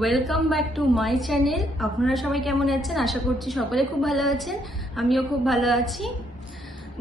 Welcome back to my channel আপনারা সবাই কেমন আছেন? আশা করছি সকলে খুব ভালো আছেন। আমিও খুব ভালো আছি।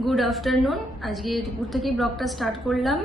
গুড আফটারনুন আজকে দুপুর থেকেই ব্লগটা স্টার্ট করলাম।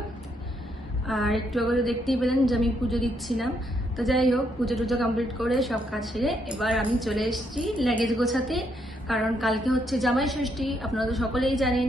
আর একটু আগে তো দেখতেই পেলেন যে আমি পুজো দিচ্ছিলাম। তো যাই হোক, পুজো টুজো কমপ্লিট করে সব কাজ সেরে এবার আমি চলে এসেছি ল্যাগেজ গোছাতে। কারণ কালকে হচ্ছে জামাই ষষ্ঠী, আপনারা তো সকলেই জানেন।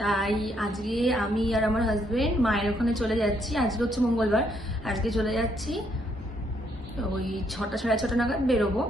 তাই আজকে আমি আর আমার হাজব্যান্ড মায়ের ওখানে চলে যাচ্ছি। আজকে হচ্ছে মঙ্গলবার। আজকে চলে যাচ্ছি। ওই ছটা, সাড়ে ছটা নাগাদ বেরোবো।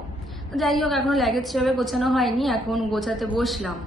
যাই হোক, এখনও ল্যাগেজ সেভাবে গোছানো হয়নি, এখন গোছাতে বসলাম।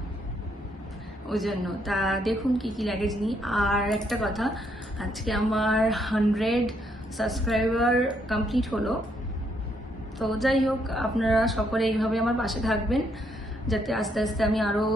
ওই জন্য। তা দেখুন কি কি ল্যাগেজ নিই। আর একটা কথা, আজকে আমার হান্ড্রেড সাবস্ক্রাইবার কমপ্লিট হলো। তো যাই হোক, আপনারা সকলে এইভাবে আমার পাশে থাকবেন, যাতে আস্তে আস্তে আমি আরও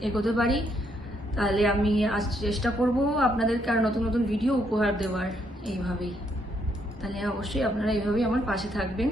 এগোতে পারি। তাহলে আমি আজ চেষ্টা করব আপনাদেরকে আর নতুন নতুন ভিডিও উপহার দেওয়ার, এইভাবেই। তাহলে অবশ্যই আপনারা এইভাবেই আমার পাশে থাকবেন।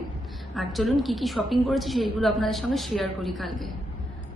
আর চলুন কি কি শপিং করেছি সেইগুলো আপনাদের সঙ্গে শেয়ার করি কালকে।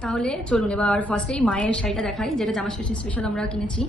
তাহলে চলুন এবার ফার্স্টেই মায়ের শাড়িটা দেখাই, যেটা জামা ষষ্ঠী স্পেশাল আমরা কিনেছি।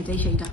এটাই শাড়িটা।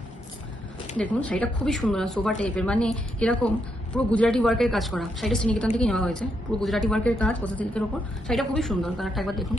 দেখুন, শাড়িটা খুবই সুন্দর সোফা টাইপের মানে এরকম পুরো গুজরাটি ওয়ার্কের কাজ করা। শাড়িটা শ্রীনিকেতন থেকে নেওয়া হয়েছে। পুরো গুজরাটি ওয়ার্কের কাজ কোথা সিল্কের ওপর। শাড়িটা খুবই সুন্দর কালারটা একবার দেখুন।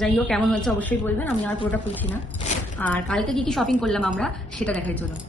যাই হোক, কেমন হয়েছে অবশ্যই বলবেন, আমি আর পুরোটা খুলছি না। আর কালকে কি কি শপিং করলাম আমরা, সেটা দেখাই, চলুন।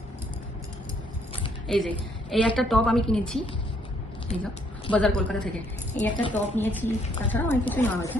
এই যে, এই একটা টপ আমি কিনেছি। এই যে, বাজার কলকাতা থেকে। এই একটা টপ নিয়েছি। তাছাড়া অনেক কিছুই নেওয়া হয়েছে।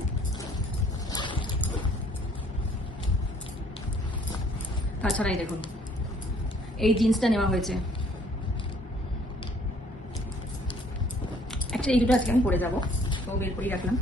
তাছাড়া এই দেখুন, এই জিন্সটা নেওয়া হয়েছে। একটা এই দুটো আজকে আমি পরে যাব। তো বের করেই রাখলাম।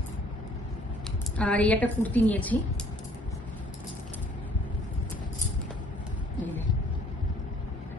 আর এই একটা কুর্তি নিয়েছি।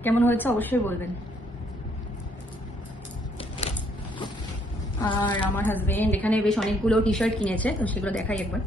কেমন হয়েছে অবশ্যই বলবেন। আর আমার হাজবেন্ড এখানে বেশ অনেকগুলো টি শার্ট কিনেছে, তো সেগুলো দেখাই একবার।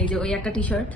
এই যে ওই একটা টি শার্ট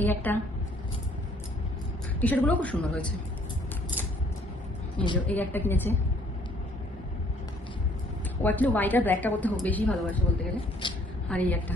এই একটা। টি শার্টগুলো খুব সুন্দর হয়েছে। এই যে এই একটা কিনেছে। ও অ্যাকচুয়ালি হোয়াইট আর ব্ল্যাকটা করতে খুব বেশি ভালোবাসে বলতে গেলে। আর এই একটা।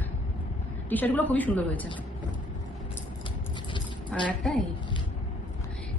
টি শার্টগুলো খুবই সুন্দর হয়েছে। আর একটা এই এই।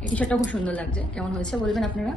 টি শার্টটা খুব সুন্দর লাগছে। কেমন হয়েছে বলবেন আপনারা?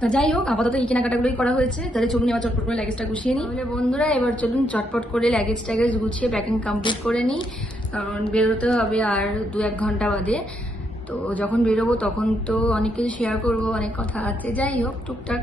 তা যাই হোক, আপাতত এই কেনাকাটাগুলোই করা হয়েছে। তাহলে চলুন এবার চটপট করে লাগেজটা গুছিয়ে নিই। তাহলে বন্ধুরা, এবার চলুন চটপট করে লাগেজ ট্যাগেজ গুছিয়ে প্যাকিং কমপ্লিট করে নিই। কারণ বেরোতে হবে আর দু এক ঘণ্টা বাদে। তো যখন বেরোবো তখন তো অনেক কিছু শেয়ার করব, অনেক কথা আছে। যাই হোক, টুকটাক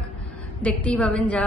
দেখতেই পাবেন যা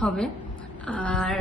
হবে। আর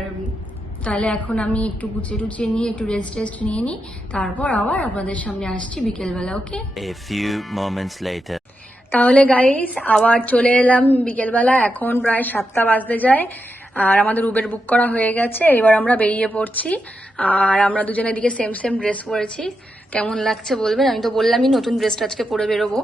তাহলে এখন আমি একটু গুছিয়ে টুচিয়ে নিয়ে একটু রেস্ট টেস্ট নিয়ে নিই। তারপর আবার আপনাদের সামনে আসছি বিকেলবেলা okay? A few moments later. তাহলে গাইস আবার চলে এলাম বিকেলবেলা। এখন প্রায় সাতটা বাজতে যায় আর আমাদের উবের বুক করা হয়ে গেছে। এবার আমরা বেরিয়ে পড়ছি আর আমরা দুজনের দিকে সেম সেম ড্রেস পরেছি। কেমন লাগছে বলবেন? আমি তো বললামই নতুন ড্রেসটা আজকে পরে বেরোবো।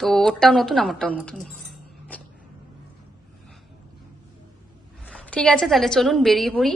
তো ওরটাও নতুন আমারটাও নতুন। ঠিক আছে তাহলে চলুন বেরিয়ে পড়ি।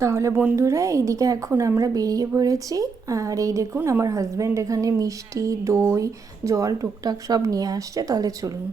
তাহলে বন্ধুরা, এইদিকে এখন আমরা বেরিয়ে পড়েছি। আর এই দেখুন, আমার হাজব্যান্ড এখানে মিষ্টি, দই, জল, টুকটাক সব নিয়ে আসছে। তাহলে চলুন।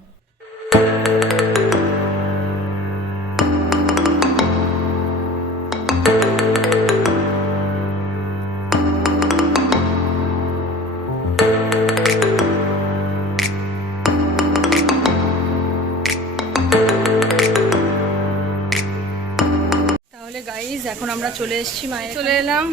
চলে এসেছি মায়ের চলে এলাম।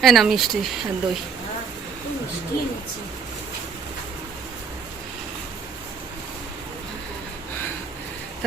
হ্যাঁ না মিষ্টি আর দই।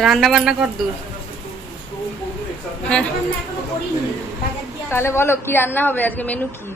রান্না বান্না কর দূর। হ্যাঁ। তাহলে বলো কি রান্না হবে? আজকে মেনু কি?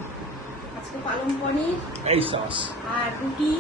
পালং পনির এই সস আর রুটি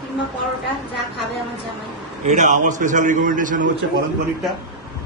কিংবা পরোটা যা খাবে আমার জামাই। এটা আমার স্পেশাল রিকমেন্ডেশন হচ্ছে পালং পনিরটা।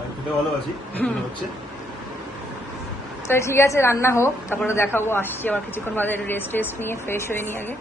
আমি খেতে ভালোবাসি হচ্ছে। তাই ঠিক আছে রান্না হোক তারপরে দেখাবো আসছি আবার কিছুক্ষণ বাদে রেস্ট রেস্ট নিয়ে ফ্রেশ হয়ে নিয়ে আগে।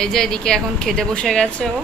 এই যে এদিকে এখন খেতে বসে গেছে ও।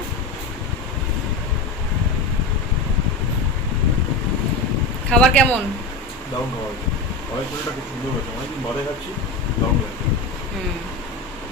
খাবার কেমন? দারুণ খাবার। অনেক খুব সুন্দর হয়েছে। অনেকদিন বাদে খাচ্ছি দারুণ লাগছে। হুম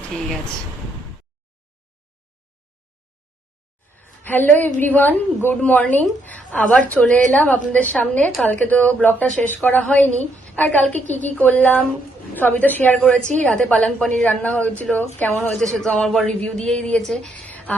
ঠিক আছে। Hello everyone good morning. আবার চলে এলাম আপনাদের সামনে। কালকে তো ব্লগটা শেষ করা হয়নি। আর কালকে কি কি করলাম সবই তো শেয়ার করেছি। রাতে পালং পনির রান্না হয়েছিল। কেমন হয়েছে সে তো আমার বড় রিভিউ দিয়েই দিয়েছে।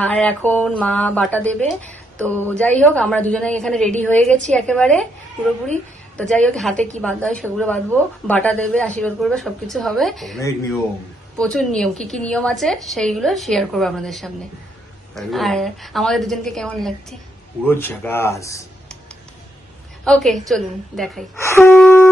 আর এখন মা বাটা দেবে। তো যাই হোক আমরা দুজনে এখানে রেডি হয়ে গেছি একেবারে পুরোপুরি। তো যাই হোক হাতে কি বাঁধতে হয় সেগুলো বাঁধবো। বাটা দেবে আশীর্বাদ করবে সবকিছু হবে। প্রচুর নিয়ম। কি কি নিয়ম আছে সেইগুলো শেয়ার করব আপনাদের সামনে। আর আমাদের দুজনকে কেমন লাগছে? পুরো ঝাকাস ওকে চলুন দেখাই।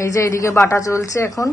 এই যে এদিকে বাটা চলছে এখন।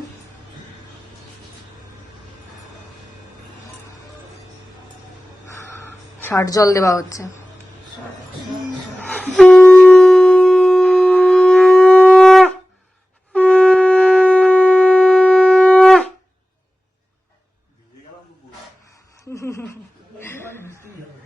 ষাট জল দেওয়া হচ্ছে।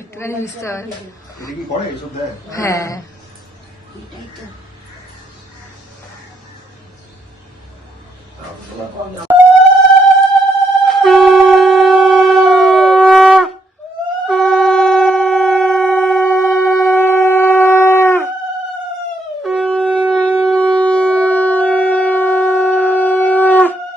একটুখানি মিশতে হ্যাঁ। 什么方向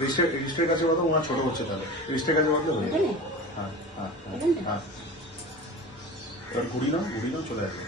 রেজিস্টারের কাছে বাঁধো ওনার ছোট হচ্ছে তাহলে। রেজিস্টারের কাছে বাঁধলে হয়ে। হ্যাঁ হ্যাঁ হ্যাঁ, হ্যাঁ। এবার ঘুরি নাও ঘুরি নাও চলে আসবে।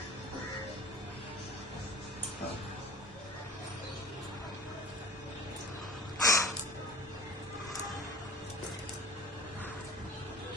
হ্যাঁ।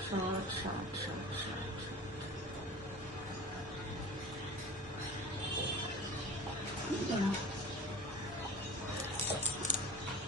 ষাট ষাট ষাট ষাট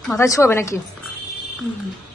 মাথায় ছোঁয়াবে নাকি? আচ্ছা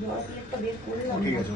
জল প্লেটটা বের করলাম। ঠিক আছে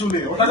চুলে ওটা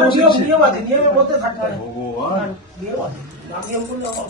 নিয়ম আছে নিয়মের মধ্যে থাকতে ভগবান। নিয়ম আছে। না নিয়ম করলে আমার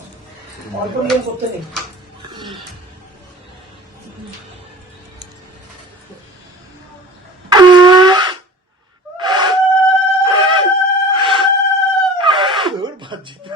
অল্প নিয়ম করতে নেই ওর বাজছে তো।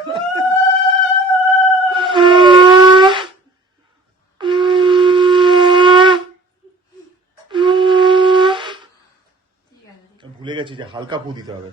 গেছি যে হালকা পু দিতে হবে।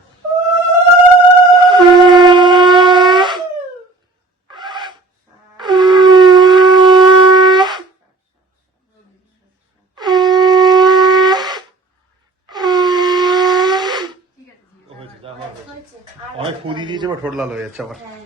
অনেক ফু দিয়ে দিয়েছে বা ঠোঁট লাল হয়ে যাচ্ছে আমার। হ্যাঁ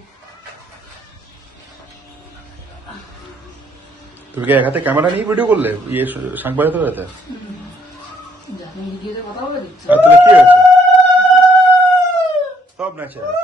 তুমি কি এক হাতে ক্যামেরা নিয়ে ভিডিও করলে? ইয়ে সাংবাদিক দিচ্ছি। আর তাহলে কি হয়েছে? সব ন্যাচারাল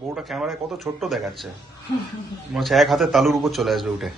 বউটা ক্যামেরায় কত ছোট্ট দেখাচ্ছে। মনে এক হাতের তালুর উপর চলে আসবে উঠে।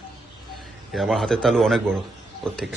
এ, আমার হাতের তালু অনেক বড়, ওর থেকে।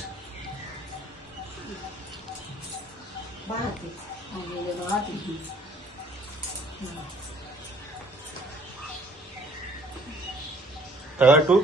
একটু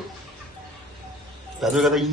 দাদুর কথা ই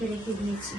রেখে দিয়েছি।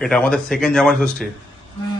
এটা আমাদের সেকেন্ড জামাই ষষ্ঠী। আমি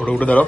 ওটা উঠে দাঁড়াও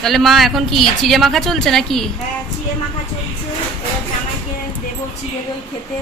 তাহলে মা এখন কি চিড়ে মাখা চলছে নাকি? হ্যাঁ চিড়ে মাখা চলছে। এবার জামাইকে দেবো চিড়ে দই খেতে।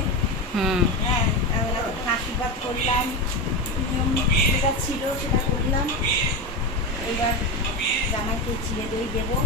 হুম। হ্যাঁ আশীর্বাদ করলাম। নিয়ম যেটা ছিল সেটা করলাম। এবার জামাইকে চিড়ে দই দেবো।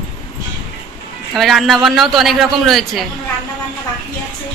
তাহলে রান্না বান্নাও তো অনেক রকম রয়েছে। রান্না বান্না বাকি আছে।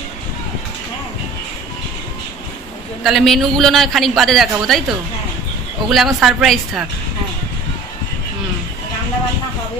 হ্যাঁ। তাহলে মেনুগুলো নয় খানিক বাদে দেখাবো তাই তো? হ্যাঁ। ওগুলো এখন সারপ্রাইজ থাক। হ্যাঁ। রান্না বান্না হবে।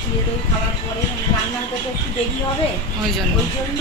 চিড়ে দই খাওয়ার পরে রান্না হতে একটু দেরি হবে। ওই জন্য। ওই জন্য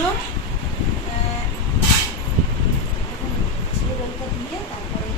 চিড়ে দইটা দিয়ে তারপরে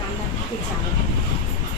রান্নার দিকে যাব।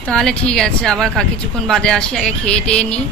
তাহলে ঠিক আছে আবার কিছুক্ষণ বাদে আসি আগে খেয়ে টেয়ে নিই।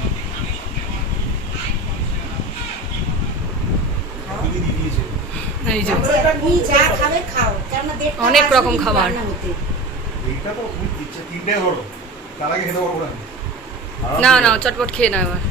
অনেক রকম খাবার। না না চটপট খেয়ে এবার।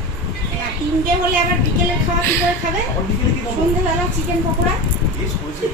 না, তিনটে হলে আবার বিকেলের খাওয়া কি করে খাবে আবার বিকেলে কি খাব সন্ধ্যেবেলা চিকেন পকোড়া বেশ করেছে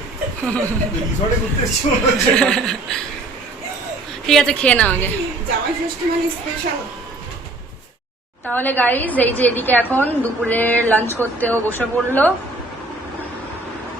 রিসর্টে ঘুরতে এসেছি মনে হচ্ছে ঠিক আছে খেয়ে নাও আগে। মানে স্পেশাল তাহলে গাইজ এই যে এদিকে এখন দুপুরের লাঞ্চ করতেও বসে পড়ল।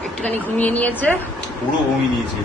একটুখানি ঘুমিয়ে নিয়েছে। পুরো বমি নিয়েছি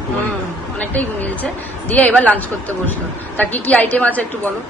অনেকটাই ঘুমিয়েছে দিয়ে এবার লাঞ্চ করতে বসল। তা কি কি আইটেম আছে একটু বলো।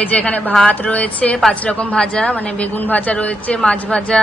এই যে এখানে ভাত রয়েছে পাঁচ রকম ভাজা মানে বেগুন ভাজা রয়েছে মাছ ভাজা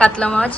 কাতলা মাছ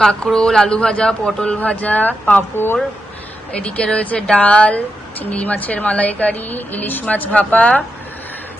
কাঁকরোল আলু ভাজা পটল ভাজা পাঁপড় এদিকে রয়েছে ডাল, চিংড়ি মাছের মালাইকারি, ইলিশ মাছ ভাপা,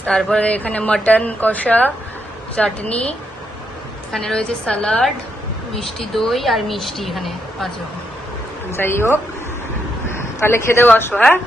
তারপরে এখানে মটন কষা, চাটনি, এখানে রয়েছে স্যালাড মিষ্টি দই আর মিষ্টি এখানে পাঁচ যাই হোক, তাহলে খেতে বসো হ্যাঁ?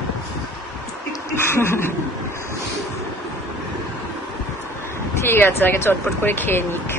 ঠিক আছে, আগে চটপট করে খেয়ে নিক।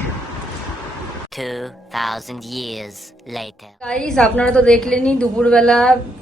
2,000 years later. গাইস আপনারা তো দেখলেনই দুপুরবেলা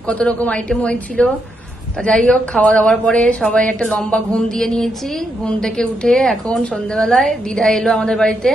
কত রকম আইটেম হয়েছিল। তা যাই হোক খাওয়া দাওয়ার পরে সবাই একটা লম্বা ঘুম দিয়ে নিয়েছি। ঘুম থেকে উঠে এখন সন্ধ্যেবেলায় দিদা এলো আমাদের বাড়িতে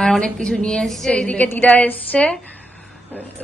আর অনেক কিছু নিয়ে এসছে। এইদিকে দিদা এসছে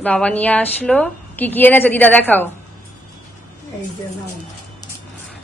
বাবা নিয়ে আসলো। কি কি এনেছে দিদা দেখাও।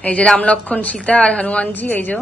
এই যে নাও রাম লক্ষণ সীতা আর হনুমানজি এই যে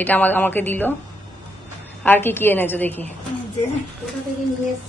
এটা আমার আমাকে দিল। আর কি কি এনেছো দেখি।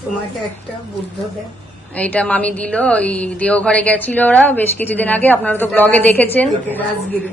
তোমাকে একটা বুদ্ধ দেব। এইটা মামি দিল ওই দেওঘরে গেছিল ওরা বেশ কিছুদিন আগে আপনারা তো ব্লগে দেখেছেন।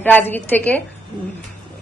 রাজগীর। থেকে।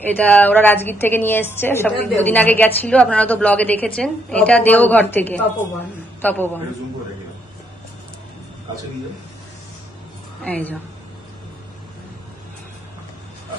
এটা ওরা রাজগীর থেকে নিয়ে এসছে সব দুদিন আগে গেছিল আপনারা তো ব্লগে দেখেছেন। এটা দেওঘর থেকে। তপবন। এই যে। আর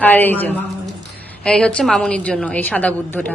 আর এই যে। এই হচ্ছে মামুনির জন্য এই সাদা বুদ্ধটা।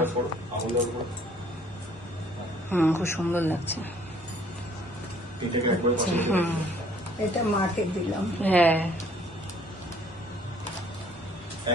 হুম খুব সুন্দর লাগছে। দাও। হুম। এটা মাকে দিলাম। হ্যাঁ।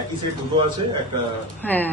একই সাইড দুটো আছে একটা হ্যাঁ।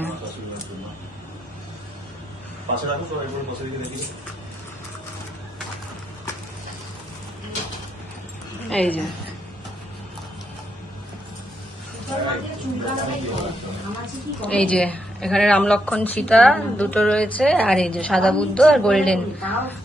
পাশে রাখো তো একবার পাশে রেখে দেখি এই যে। এই যে এখানে রাম লক্ষণ সীতা দুটো রয়েছে আর এই যে সাদা বুদ্ধ আর গোল্ডেন।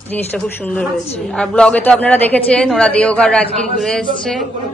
জিনিসটা খুব সুন্দর হয়েছে আর ব্লগে তো আপনারা দেখেছেন ওরা দেওঘর রাজগীর ঘুরে এসেছে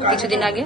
কিছুদিন আগে।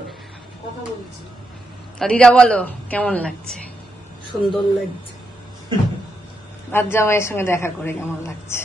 দিদা বলো কেমন লাগছে? সুন্দর লাগছে। রাত জামাইয়ের সঙ্গে দেখা করে কেমন লাগছে?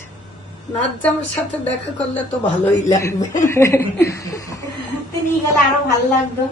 নাচ জামার সাথে দেখা করলে তো ভালোই লাগবে। ঘুরতে নিয়ে গেলে আরও ভালো লাগতো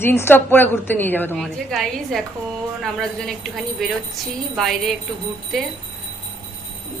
জিন্স টপ পরে ঘুরতে নিয়ে যাবে গাইস এখন আমরা দুজন একটুখানি বেরোচ্ছি, বাইরে একটু ঘুরতে।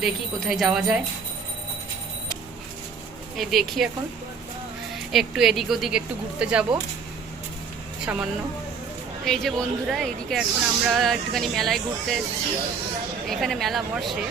দেখি কোথায় যাওয়া যায়। এই দেখি এখন। একটু এদিক ওদিক একটু ঘুরতে যাব, সামান্য। এই যে বন্ধুরা এইদিকে এখন আমরা একটুখানি মেলায় ঘুরতে এসেছি। এখানে মেলা বসে।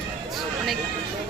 অনেক,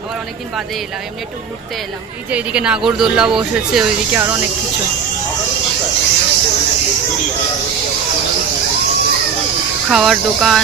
আবার অনেকদিন বাদে এলাম, এমনি একটু ঘুরতে এলাম। এই যে এইদিকে নাগরদোল্লা বসেছে, ওইদিকে আরও অনেক কিছু। খাওয়ার দোকান,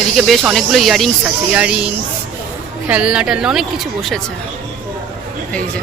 এদিকে বেশ অনেকগুলো ইয়ারিংস আছে, ইয়ারিংস, খেলনা টেলনা, অনেক কিছু বসেছে। এই যে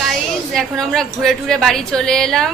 গাইজ এখন আমরা ঘুরে টুরে বাড়ি চলে এলাম।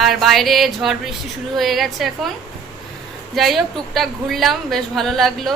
আর বাইরে ঝড় বৃষ্টি শুরু হয়ে গেছে এখন। যাই হোক টুকটাক ঘুরলাম বেশ ভালো লাগল।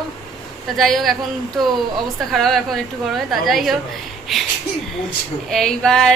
তা যাই হোক এখন তো অবস্থা খারাপ এখন একটু গরমে তা যাই হোক। এইবার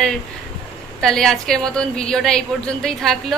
তাহলে আজকের মতন ভিডিওটা এই পর্যন্তই থাকল।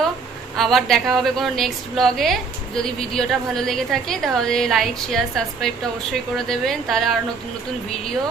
আবার দেখা হবে কোনো নেক্সট ব্লগে যদি ভিডিওটা ভালো লেগে থাকে তাহলে লাইক শেয়ার সাবস্ক্রাইবটা অবশ্যই করে দেবেন। তাহলে আরও নতুন নতুন ভিডিও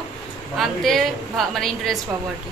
আনতে মানে ইন্টারেস্ট পাবো আর কি।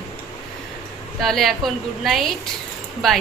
তাহলে এখন গুড নাইট বাই